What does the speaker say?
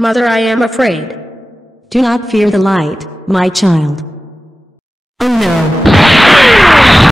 Mother, I am afraid. Do not fear the light, my child. Oh no.